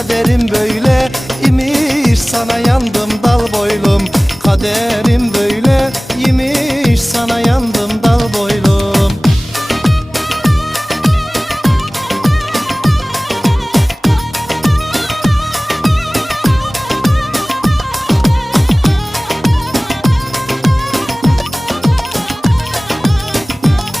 kaderim böyle. İmiş Sana yandım dal boylum. Kaderim böyle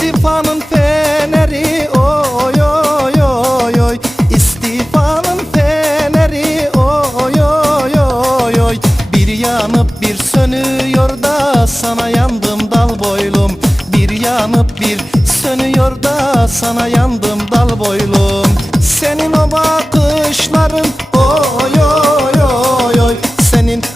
İstifanın feneri oy oy oy oy. İstifanın feneri oy oy oy oy. Bir yanıp bir sönüyor da sana yandım dal boylum. Bir yanıp bir sönüyor da sana yandım dal boylum.